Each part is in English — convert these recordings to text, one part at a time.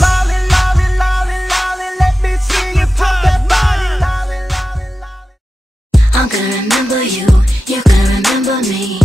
Lolly, lolly, lolly, lolly, let me see you pop that body. I'm gonna remember you, you're gonna remember me.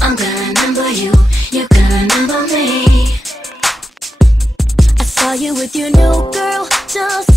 I'm gonna remember you, you're gonna remember me. I saw you with your new girl just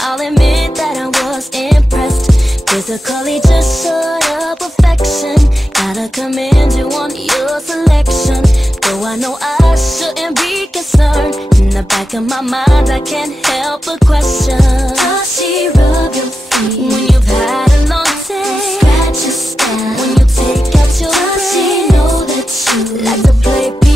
I'll admit that I was impressed. Physically, just short of perfection. Gotta commend you on your selection. Though I know I shouldn't be concerned. In the back of my mind, I can't help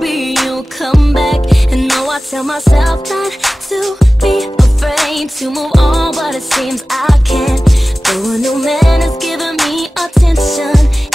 maybe you'll come back. And know I tell myself not to be afraid to move on But it seems I can't. Though a new man is giving me attention.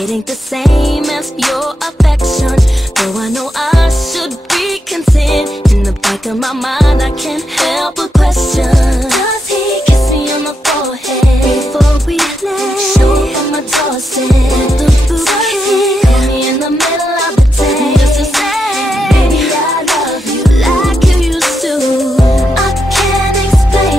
It ain't the same as your affection. Though I know I should be content In the back of my mind I can't help but question. Does he kiss me on the forehead? Before we leave? show him my tossing